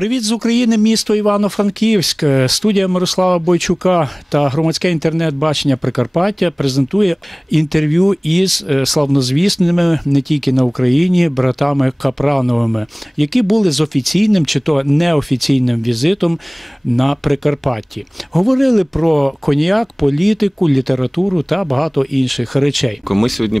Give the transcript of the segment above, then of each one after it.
Привіт з України, місто Івано-Франківськ. Студія Мирослава Бойчука та громадське інтернет-бачення Прикарпаття презентує інтерв'ю із е, славнозвісними не тільки на Україні братами Капрановими, які були з офіційним чи то неофіційним візитом на Прикарпатті. Говорили про коньяк, політику, літературу та багато інших речей. Ми сьогодні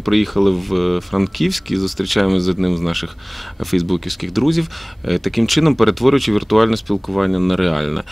приїхали в Франківськ і зустрічаємося з одним з наших фейсбуківських друзів, е, таким чином перетворюючи віртуальне спілкування на реальне.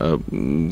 Е,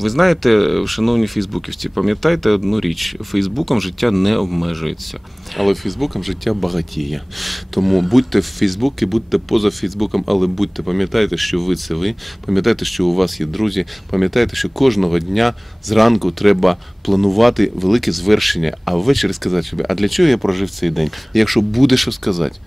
Ви знаєте, шановні фейсбуківці, пам'ятайте одну річ: Фейсбуком життя не обмежується. Але Фейсбуком життя багатіє. Тому будьте в Фейсбуці, будьте поза Фейсбуком, але будьте, пам'ятайте, що ви це ви. Пам'ятайте, що у вас є друзі. Пам'ятайте, що кожного дня зранку треба планувати велике звершення, а ввечері сказати собі, а для чого я прожив цей день? Якщо буде що сказати.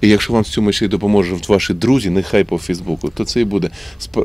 І якщо вам в цьому ще й допоможуть ваші друзі, нехай по Фейсбуку, то це і буде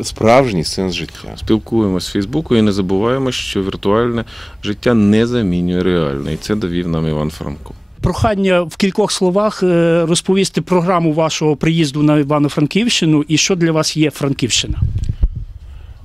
справжній сенс життя. Спілкуємося з Фейсбуку і не забуваємо, що віртуальне життя не замінює реальне. І це довів нам Іван Франко. Прохання в кількох словах е, розповісти програму вашого приїзду на Івано-Франківщину і що для вас є Франківщина.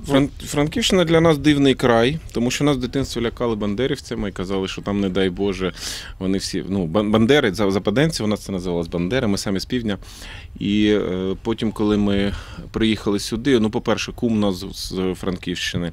Фран... Франківщина для нас дивний край, тому що нас в дитинстві лякали бандерівцями і казали, що там, не дай Боже, вони всі. Ну, бандери, за- западенці, у нас це називалось бандери, ми самі з півдня. І е, потім, коли ми приїхали сюди, ну, по-перше, кум нас з- Франківщини.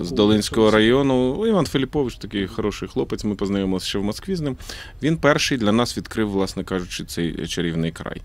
е, З Долинського району Іван Філіпович, такий хороший хлопець. Ми познайомилися ще в Москві з ним. Він перший для нас відкрив, власне кажучи, цей чарівний край.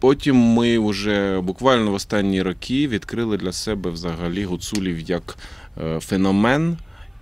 Потім ми вже буквально в останні роки відкрили для себе взагалі гуцулів як е, феномен.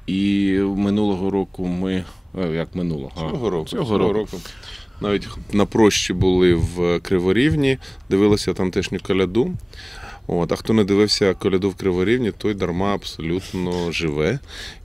І минулого року ми. е, Як минулого? Цього року. Цього року. Навіть на прощі були в Криворівні, дивилися тамтешню коляду. От, а хто не дивився коляду в Криворівні, той дарма абсолютно живе.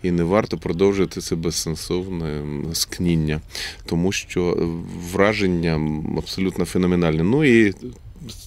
І не варто продовжувати це безсенсовне скніння, тому що е, враження абсолютно феноменальне. Ну і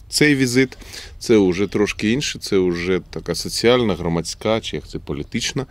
цей візит це вже трошки інше, це вже така соціальна, громадська чи як це політична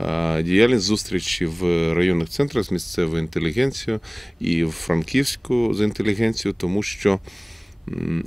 е, діяльність. Зустрічі в районних центрах з місцевою інтелігенцією і в Франківську з інтелігенцією, тому що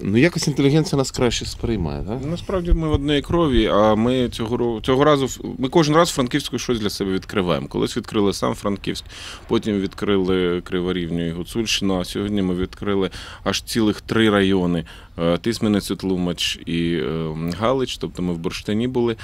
ну якось інтелігенція нас краще сприймає. Так? Насправді ми в одній крові, а ми цього цього разу ми кожен раз Франківську щось для себе відкриваємо. Колись відкрили сам Франківськ, потім відкрили Криворівню і Гуцульщину. А сьогодні ми відкрили аж цілих три райони: е, Тисменець, Тлумач і е, Галич. Тобто ми в Бурштині були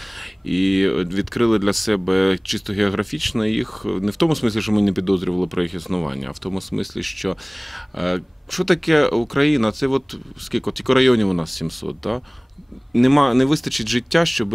і відкрили для себе чисто географічно їх не в тому смислі, що ми не підозрювали про їх існування, а в тому смислі, що е, що таке Україна? Це от скільки тільки районів у нас 700, да? Нема, не вистачить життя, щоб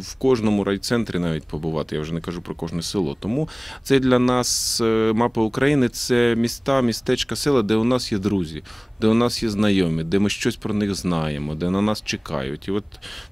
в кожному райцентрі навіть побувати. Я вже не кажу про кожне село. Тому це для нас е, мапа України це міста, містечка, села, де у нас є друзі, де у нас є знайомі, де ми щось про них знаємо, де на нас чекають. І от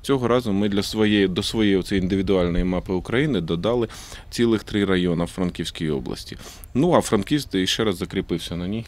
цього разу ми для своєї до своєї цієї індивідуальної мапи України додали цілих три райони в Франківській області. Ну а Франківськ ще раз закріпився на ній.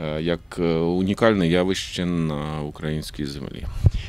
Е, Як е, унікальне явище на українській землі.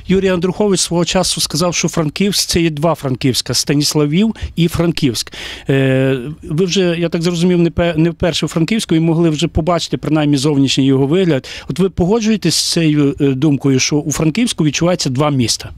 Юрій Андрухович свого часу сказав, що Франківськ це є два Франківська Станіславів і Франківськ. Е, ви вже, я так зрозумів, не вперше у Франківську і могли вже побачити принаймні зовнішній його вигляд. От ви погоджуєтесь з цією думкою, що у Франківську відчувається два міста.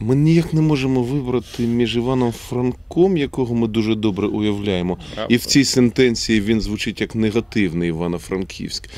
Ми ніяк не можемо вибрати між Іваном Франком, якого ми дуже добре уявляємо, і в цій сентенції він звучить як негативний Івано-Франківськ.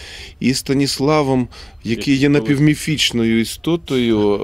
І Станіславом, який є напівміфічною істотою,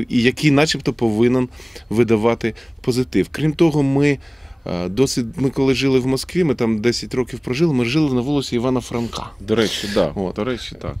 е, і який начебто повинен видавати позитив. Крім того, ми. Е, Досить, ми коли жили в Москві, ми там 10 років прожили, ми жили на вулиці Івана Франка. До речі, да. От. До речі, так.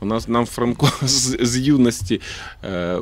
У нас нам Франко з, з юності е,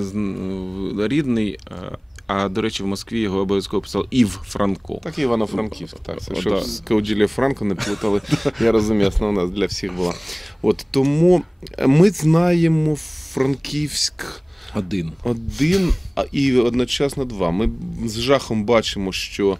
з, рідний. Е, а до речі, в Москві його обов'язково писав Ів Франко. Так Івано-Франківськ, так. Це щоб да. з Кауділія Франко не плутали. Я розумію, основна для всіх була. От тому ми знаємо Франківськ Один. один і одночасно два. Ми з жахом бачимо, що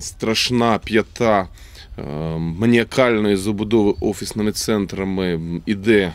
страшна п'ята а, маніакальної забудови офісними центрами іде.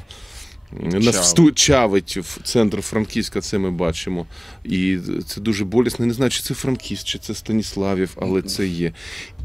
На Чавить. в центр Франківська, це ми бачимо. І це дуже болісно. Я Не знаю, чи це Франківськ, чи це Станіславів, але це є.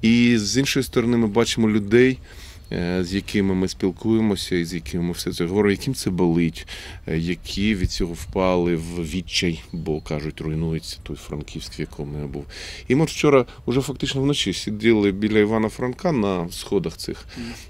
І з іншої сторони, ми бачимо людей, е, з якими ми спілкуємося і з якими ми все це говоримо, яким це болить, е, які від цього впали в відчай, бо кажуть, руйнується той Франківськ, в якому я був. І ми вчора вже фактично вночі сиділи біля Івана Франка на сходах цих.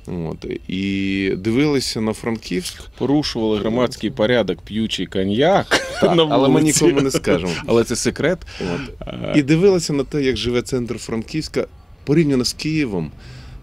От, і дивилися на Франківськ. Порушували громадський порядок, п'ючий коньяк. на Але ми нікому не скажемо. Але це секрет. От. І дивилися на те, як живе центр Франківська порівняно з Києвом.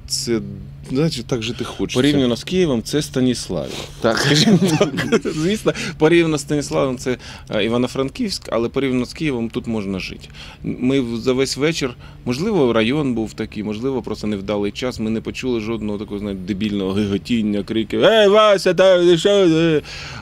Це знаєте, так жити хочеться. Порівняно з Києвом, це Станіславів. Так, скажімо так. Звісно, порівняно з Станіславом це е, Івано-Франківськ, але порівняно з Києвом тут можна жити. Ми за весь вечір, можливо, район був такий, можливо, просто невдалий час. Ми не почули жодного такого знаєте, дебільного гиготіння, криків Ей, Вася, та що? е?»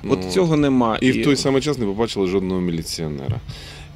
От Ну, цього нема. І в той самий час не побачили жодного міліціонера.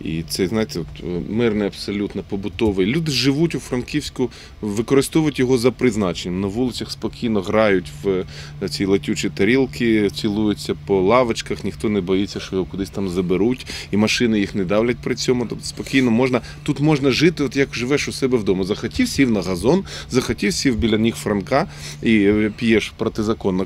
І це, знаєте, е, мирний, абсолютно побутовий. Люди живуть у Франківську, використовують його за призначенням. На вулицях спокійно грають в е, ці летючі тарілки, цілуються по лавочках, ніхто не боїться, що його кудись там заберуть, і машини їх не давлять при цьому. Тобто спокійно можна тут можна жити, от як живеш у себе вдома. Захотів, сів на газон, захотів, сів біля ніг Франка і е, п'єш протизаконно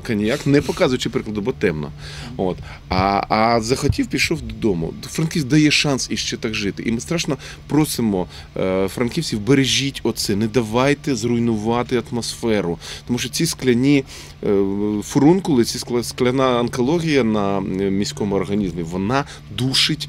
коньяк, не показуючи прикладу, бо темно. От. А, а захотів, пішов додому. Франківськ дає шанс іще так жити. І ми страшно просимо е, франківців, бережіть оце, не давайте зруйнувати атмосферу. Тому що ці скляні е, фурункули, ці скля- скляна онкологія на е, міському організмі, вона душить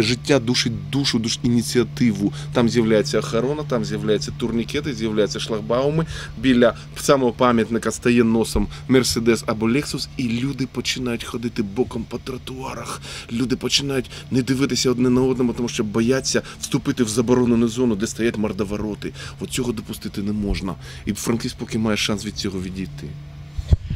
життя, душить душу, душить ініціативу. Там з'являється охорона, там з'являються турнікети, з'являються шлагбауми. Біля самого пам'ятника стає носом Мерседес або Лексус, і люди починають ходити боком по тротуарах. Люди починають не дивитися одне на одному, тому що бояться вступити в заборонену зону, де стоять мордовороти. От цього допустити не можна. І Франківськ поки має шанс від цього відійти.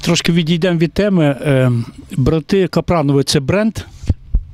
Трошки відійдемо від теми. Е, Брати Капранови це бренд.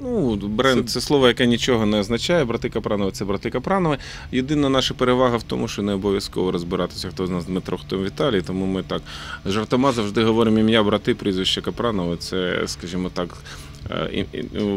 Ну, бренд це слово, яке нічого не означає. Брати Капранови це брати Капранови. Єдина наша перевага в тому, що не обов'язково розбиратися, хто з нас Дмитро, хто Віталій. Тому ми так жартома завжди говоримо ім'я брати, прізвище Капранови. Це, скажімо так,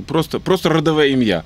просто, просто родове ім'я.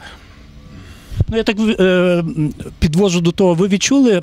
Ну, я так е, підвожу до того, ви відчули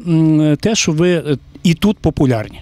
те, що ви е, і тут популярні.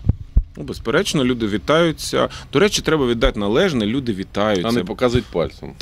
Ну, безперечно, люди вітаються. До речі, треба віддати належне, люди вітаються. А не показують пальцем.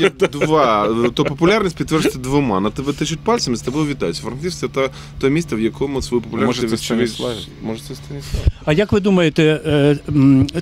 Є два. То популярність підтверджується двома. На тебе тичуть пальцем і з тобою вітаються. Франківськ це то, то місто, в якому свою популярність Може, це відчувають- Станіслав? Може, це Станіслав. А як ви думаєте, е,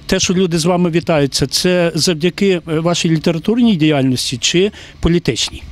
те, що люди з вами вітаються, це завдяки е, вашій літературній діяльності чи політичній?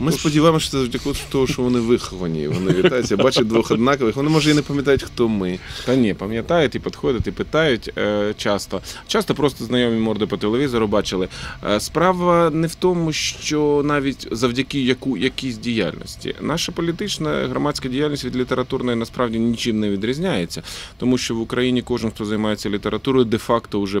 Ми сподіваємося, що це завдяки того, що вони виховані. Вони вітаються, бачать двох однакових. Вони може і не пам'ятають, хто ми. Та ні, пам'ятають і підходять, і питають е, часто. Часто просто знайомі морди по телевізору бачили. Е, справа не в тому, що навіть завдяки яку якійсь діяльності. Наша політична громадська діяльність від літературної насправді нічим не відрізняється, тому що в Україні кожен, хто займається літературою, де-факто вже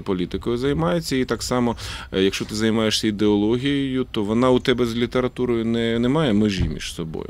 політикою займається. І так само, е, якщо ти займаєшся ідеологією, то вона у тебе з літературою не, немає межі між собою.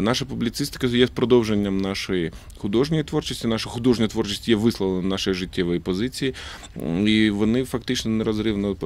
Наша публіцистика є продовженням нашої художньої творчості. Наша художня творчість є висловленням нашої життєвої позиції, і вони фактично нерозривно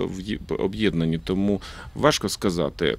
об'єднані. Тому важко сказати,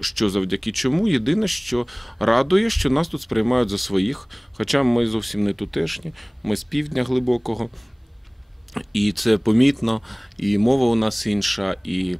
що завдяки чому. Єдине, що радує, що нас тут сприймають за своїх, хоча ми зовсім не тутешні, ми з півдня глибокого. І це помітно, і мова у нас інша, і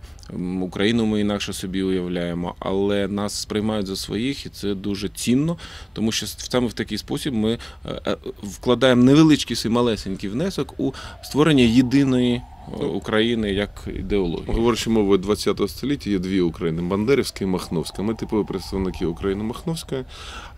Україну ми інакше собі уявляємо, але нас сприймають за своїх, і це дуже цінно, тому що саме в такий спосіб ми е, е, вкладаємо невеличкий свій малесенький внесок у створення єдиної е, України як ідеології. Говорячи мовою ХХ століття, є дві України Бандерівська і Махновська. Ми типові представники України Махновської,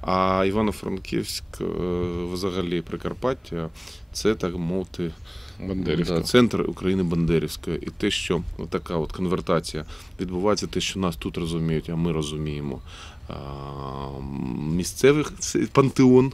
а Івано-Франківськ, взагалі Прикарпаття, це так мовити. Бандерівська. Да, центр України Бандерівської. І те, що така от конвертація відбувається, те, що нас тут розуміють, а ми розуміємо. Місцевих пантеон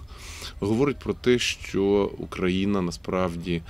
говорить про те, що Україна насправді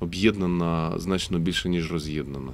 об'єднана значно більше, ніж роз'єднана.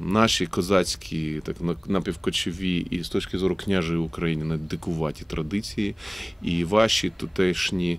Наші козацькі, так на- напівкочові і з точки зору княжої України дикуваті традиції, і ваші тутешні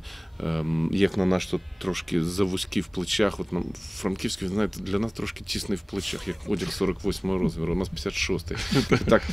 як на наш тут трошки завузькі в плечах. От нам франківський, знаєте, для нас трошки тісний в плечах, як одяг 48-го розміру, у нас 56-й. Так,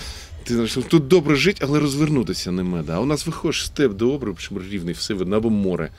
ти знаєш, тут добре жити, але розвернутися не меда. А у нас виходиш степ добре, причому рівний, все видно, або море.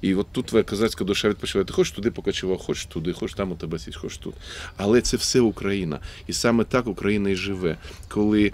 І от тут твоя козацька душа відпочиває. Ти хочеш туди покочував, хочеш туди, хочеш там у тебе сість, хочеш тут. Але це все Україна. І саме так Україна і живе. Коли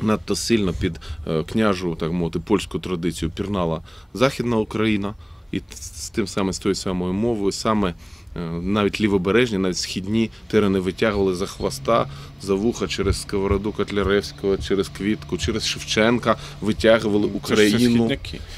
надто сильно під е, княжу, так мовити, польську традицію пірнала Західна Україна, і з тим саме з тою самою мовою, саме е, навіть лівобережні, навіть східні терени витягували за хвоста, за вуха через сковороду Котляревського, через Квітку, через Шевченка витягували Україну.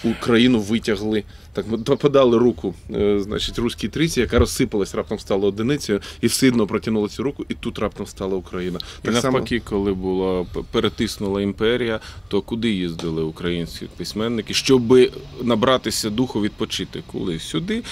Україну витягли. Так ми подали руку, е, значить, руській трійці, яка розсипалась, раптом стала одиницею, і все одно протягнула цю руку, і тут раптом стала Україна. І навпаки, коли була перетиснула імперія, то куди їздили українські письменники, щоб набратися духу відпочити? Коли сюди,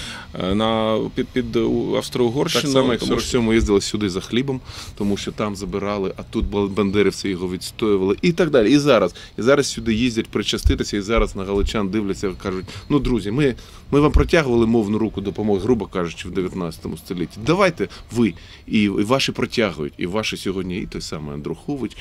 е, на під, під Австро-Угорщину, Так само, як в 47-му їздили сюди за хлібом, тому що там забирали, а тут бандерівці його відстоювали, і так далі. І зараз. І зараз сюди їздять причаститися, і зараз на галичан дивляться кажуть: ну, друзі, ми, ми вам протягували мовну руку допомоги, грубо кажучи, в 19 столітті. Давайте ви і, і ваші протягують, і ваші сьогодні, і той самий Андрухович.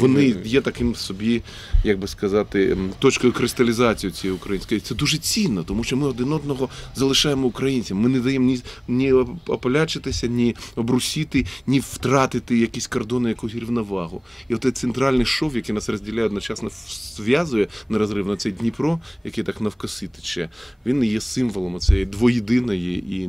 Вони є таким собі, як би сказати, точкою кристалізації цієї української. Це дуже цінно, тому що ми один одного залишаємо українцям. Ми не даємо ні, ні ополячитися, ні обрусіти, ні втратити якісь кордони, якусь рівновагу. І оте центральний шов, який нас розділяє одночасно зв'язує нерозривно цей Дніпро, який так навкоси тече, він є символом цієї двоєдиної і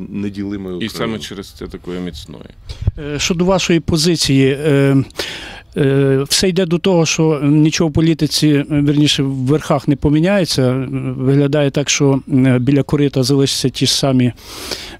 неділимої і саме через це такої міцної. Е, Щодо вашої позиції, е, все йде до того, що нічого в політиці, е, верніше, в верхах не поміняється. Е, Виглядає так, що е, біля корита залишаться ті ж самі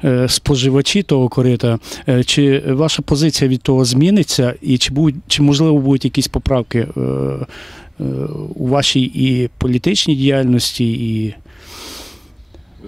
е, споживачі того корита. Е, Чи ваша позиція від того зміниться, і чи будуть, чи можливо будуть якісь поправки е, е, у вашій і політичній діяльності, і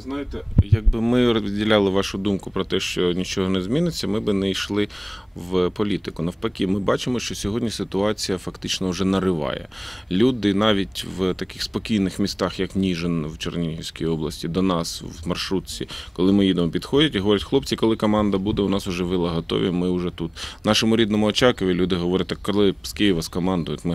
Ви знаєте, якби ми розділяли вашу думку про те, що нічого не зміниться, ми би не йшли в політику. Навпаки, ми бачимо, що сьогодні ситуація фактично вже нариває. Люди навіть в таких спокійних містах, як Ніжин в Чернігівській області, до нас в маршрутці, коли ми їдемо, підходять і говорять, хлопці, коли команда буде, у нас вже вила готові, ми вже тут. Нашому рідному Очакові люди говорять, коли з Києва з командою, ми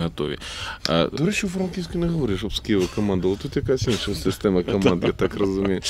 готові. До речі, у Франківську не говориш, щоб з Києва команда, тут якась інша система команд, я так розумію.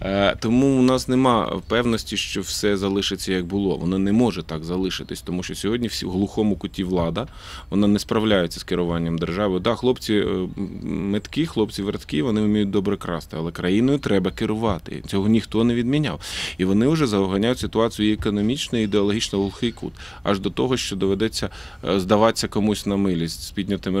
Е, Тому у нас нема певності, що все залишиться як було. Воно не може так залишитись, тому що сьогодні всі в глухому куті влада вона не справляється з керуванням держави. Да, хлопці е, меткі, хлопці верткі, вони вміють добре красти, але країною треба керувати. Цього ніхто не відміняв. І вони вже заганяють ситуацію економічно, і ідеологічно глухий кут, аж до того, що доведеться е, здаватися комусь на милість з піднятими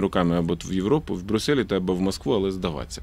руками або в Європу, в Брюсселі, або в Москву, але здаватися.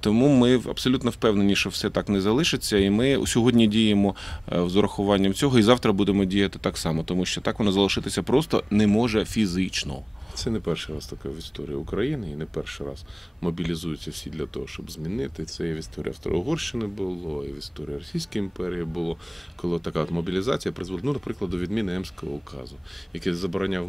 Тому ми абсолютно впевнені, що все так не залишиться, і ми сьогодні діємо е, з урахуванням цього, і завтра будемо діяти так само, тому що так воно залишитися просто не може фізично. Це не перший раз така в історії України, і не перший раз мобілізуються всі для того, щоб змінити. Це і в історії Австро-Угорщини було, і в історії Російської імперії було, коли така от мобілізація призвела, ну, наприклад, до відміни Емського указу, який забороняв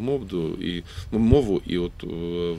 мовду і ну, мову, і от е,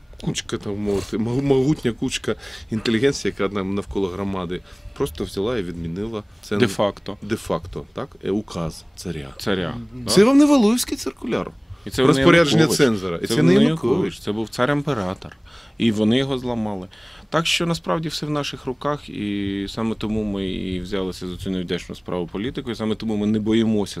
кучка там мовити, мог- могутня кучка інтелігенції, яка там навколо громади, просто взяла і відмінила це Де-факто. де-факто, так? Е, Указ царя. Царя. Це вам не Валуївський циркуляр. І це Розпорядження цензора. І Це, це не Янукович. це був цар-імператор. І вони його зламали. Так що насправді все в наших руках, і саме тому ми і взялися за цю невдячну справу політикою. Саме тому ми не боїмося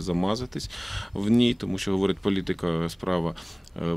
замазатись в ній, тому що говорить політика справа е,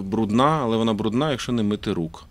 брудна, але вона брудна, якщо не мити рук.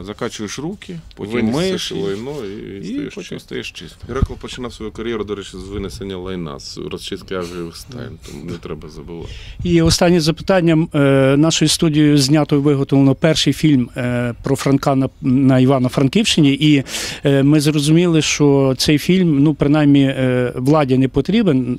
Закачуєш руки, потім миєш лайно і, і стаєш потім чистим. стаєш чистим. Геракл починав свою кар'єру, до речі, з винесення лайна, з розчистки авіових стайн, тому не треба забувати. І останнє запитання. Е, Нашою студією знято і виготовлено перший фільм е, про Франка на, на Івано-Франківщині. І е, ми зрозуміли, що цей фільм, ну, принаймні, владі не потрібен.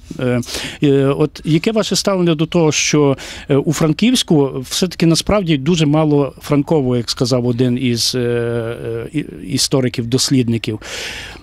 От яке ваше ставлення до того, що у Франківську все-таки насправді дуже мало франкового, як сказав один із е, е, істориків-дослідників.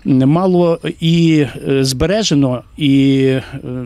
Мало і е, збережено, і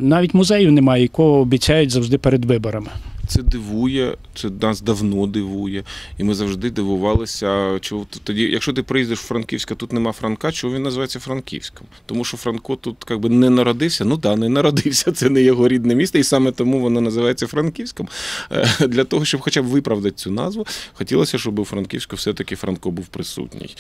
навіть музею немає, якого обіцяють завжди перед виборами. Це дивує, це нас давно дивує. І ми завжди дивувалися, чого тоді, якщо ти приїздиш в Франківськ, а тут нема Франка, чого він називається Франківськом? Тому що Франко тут якби не народився. Ну да, не народився, це не його рідне місто, і саме тому воно називається Франківськом. Е, Для того, щоб хоча б виправдати цю назву, хотілося, щоб у Франківську все-таки Франко був присутній.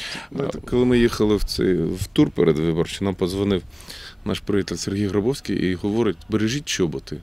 Коли ми їхали в цей в тур передвиборчий, нам позвонив наш приятель Сергій Гробовський і говорить: бережіть чоботи.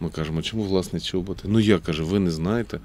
Ми кажемо, чому власне чоботи? Ну я каже, ви не знаєте.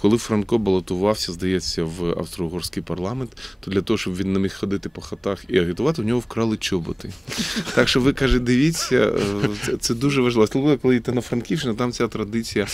Коли Франко балотувався, здається, в австро-угорський парламент, то для того, щоб він не міг ходити по хатах і агітувати, в нього вкрали чоботи. Так що ви каже, дивіться, е, це, це дуже важливо. Особливо, коли йдете на Франківщину, там ця традиція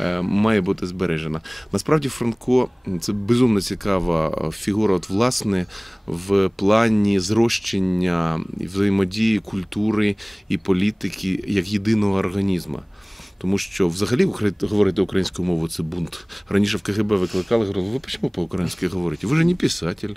е, має бути збережена. Насправді, Франко це безумно цікава е, фігура, от власне, в плані зрощення взаємодії культури і політики як єдиного організму. Тому що взагалі говорити українською мовою це бунт. Раніше в КГБ викликали, говорили, ви чому по-українськи говорите? Ви же не писатель,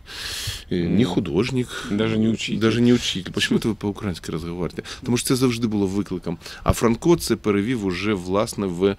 э, не художник, Даже не учитель. Даже не учитель. Почему ви по-українськи розговорюєте? Тому що це завжди було викликом. А Франко це перевів уже власне в, е,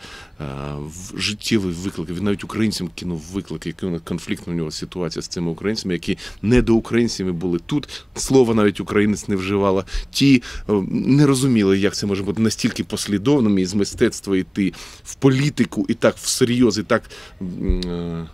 в життєвий виклик. Він навіть українцям кинув виклик, який конфліктна у нього ситуація з цими українцями, які недоукраїнцями були тут. Слова навіть українець не вживала. Ті е, не розуміли, як це може бути настільки послідовним і з мистецтва йти в політику, і так всерйоз, і так. е,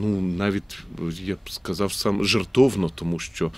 Ну, навіть я б сказав сам жартовно, тому що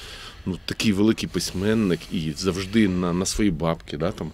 ну, такий великий письменник і завжди на, на свої бабки, да, там,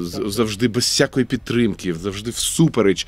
з- завжди без всякої підтримки, завжди всупереч.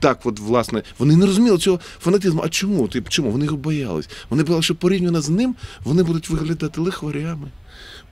Так, от, власне, вони не розуміли цього фанатизму. А чому? Ти чому? Вони його боялись. Вони боялися, що порівняно з ним вони будуть виглядати лихварями,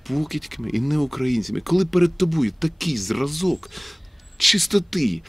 покидьками і не українцями. Коли перед тобою такий зразок чистоти,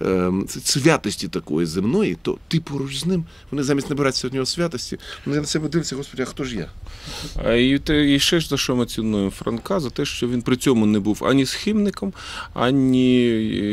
ем, святості такої земної, то ти поруч з ним, вони замість набиратися від нього святості, вони на себе дивляться, господи, а хто ж я? І, те, і ще ж за що ми цінуємо Франка, за те, що він при цьому не був ані схимником, ані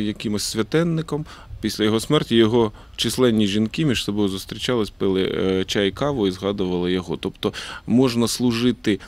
якимось святенником. Після його смерті його численні жінки між собою зустрічались, пили е, чай, каву і згадували його. Тобто можна служити, е,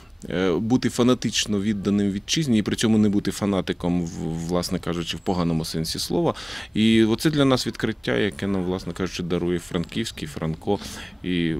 бути фанатично відданим вітчизні і при цьому не бути фанатиком, власне кажучи, в поганому сенсі слова. І оце для нас відкриття, яке нам, власне кажучи, дарує Франківський, Франко. І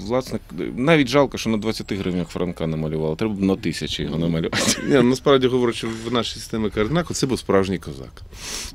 власне навіть жалко, що на 20 гривнях Франка намалювали. Треба б на тисячі його намалювати. Ні, насправді говорячи, в нашій системі координат, це був справжній козак.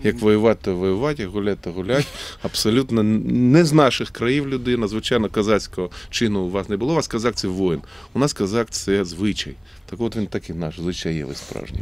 Як воювати, то воювати, як гуляти, то гуляти. Абсолютно не з наших країв людина, звичайно, козацького чину у вас не було. У вас козак це воїн. У нас козак це звичай. Так от він такий наш, звичаєвий справжній.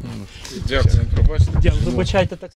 Дякую, пробачте. Дякую, вибачайте так.